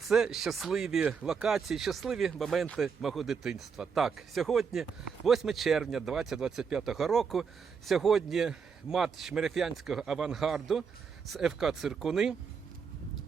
Це щасливі локації, щасливі моменти мого дитинства. Так, сьогодні 8 червня 2025 року. Сьогодні матч Мереф'янського авангарду з ФК Циркуни.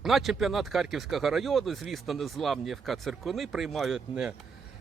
На чемпіонат Харківського району, звісно, незламні ФК Циркуни приймають не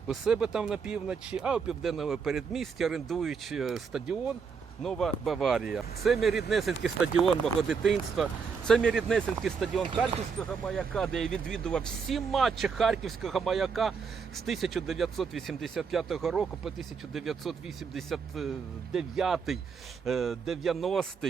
у себе там на півночі, а у південному передмісті, орендуючи стадіон Нова Баварія. Це мій ріднесенький стадіон мого дитинства. Це мій ріднесенький стадіон Харківського маяка, де я відвідував всі матчі Харківського маяка з 1985 року по 1989 е, 90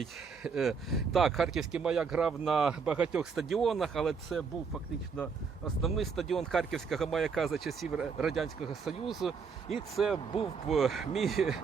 Е, Так, Харківський маяк грав на багатьох стадіонах, але це був фактично основний стадіон Харківського маяка за часів Радянського Союзу. І це був е, мій,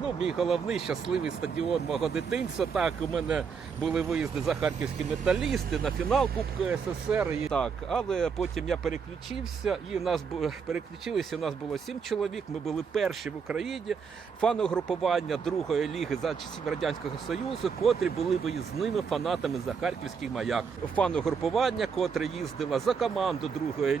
ну, мій головний щасливий стадіон мого дитинства. Так, у мене були виїзди за харківські металісти на фінал Кубку СССР. І так, але потім я переключився, і у нас переключилися. У нас було сім чоловік. Ми були перші в Україні фан-угрупування другої ліги за часів радянського союзу, котрі були виїзними фанатами за харківський маяк. Фан-угрупування, котре їздило за команду другої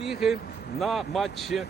ліги на матчі.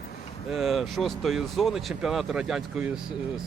е, Шостої зони чемпіонату Радянського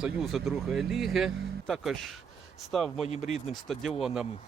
Союзу другої ліги також став моїм рідним стадіоном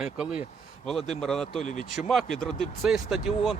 Е, коли Володимир Анатолійович Чумак відродив цей стадіон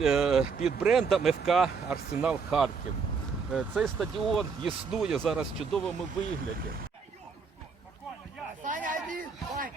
е, під брендом ФК Арсенал Харків. Е, Цей стадіон існує зараз в чудовому вигляді.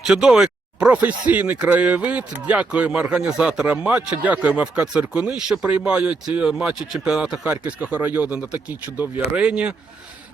Чудовий професійний краєвид. Дякуємо організаторам матчу, дякуємо ФК Циркуни, що приймають е, матчі чемпіонату Харківського району на такій чудовій арені.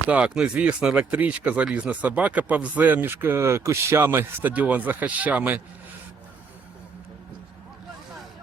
Так, ну звісно, електричка, залізна собака повзе між е, кущами, стадіон за хащами.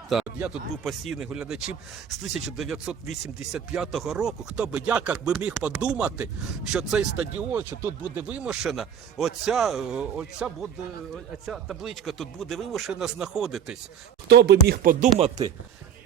Так, я тут був постійним глядачем з 1985 року. Хто би я як би міг подумати, що цей стадіон, що тут буде вимушена, оця, е, оця буде, оця табличка тут буде вимушена знаходитись. Хто би міг подумати,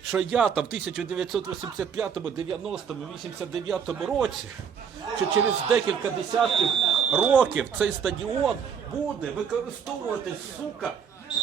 що я там в 1985, 90, 89 році, що через декілька десятків років цей стадіон буде використовуватись, сука,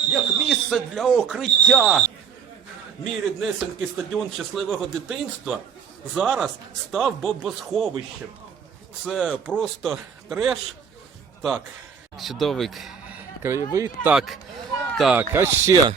як місце для укриття. Мій ріднесенький стадіон щасливого дитинства зараз став бомбосховищем. Це просто треш. Так, чудовий краєвид. Так, так, а ще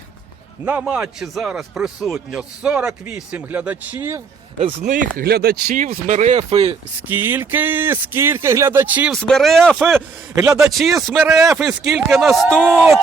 на матчі зараз присутньо 48 глядачів. З них глядачів з Мерефи скільки? Скільки глядачів з Мерефи? Глядачі з Мерефи, скільки нас тут?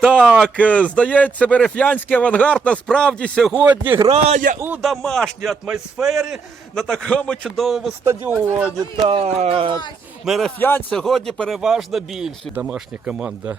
Так, е, здається, Мереф'янський авангард насправді сьогодні грає у домашній атмосфері на такому чудовому стадіоні. Так, Мереф'ян сьогодні переважно більший. Домашня команда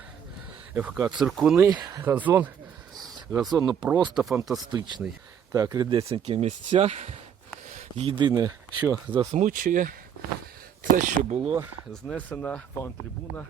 ФК Циркуни. Газон. Газон ну просто фантастичний. Так, рідесенькі місця. Єдине, що засмучує, це що було знесена фан-трибуна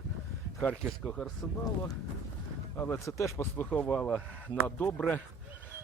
Харківського арсеналу. Але це теж послугувало на добре,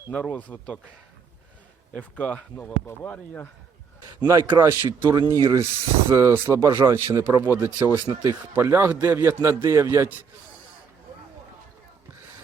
на розвиток ФК Нова Баварія. Найкращий турнір з е, Слобожанщини проводиться ось на тих полях 9 на 9.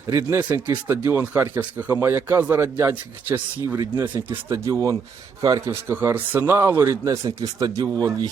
Ріднесенький стадіон Харківського маяка за радянських часів, ріднесенький стадіон Харківського арсеналу, ріднесенький стадіон і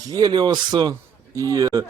і е,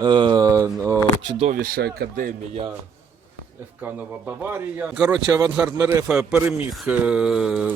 е, чудовіша академія ФК Нова Баварія. Коротше, авангард Мерефа переміг е,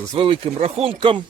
з великим рахунком.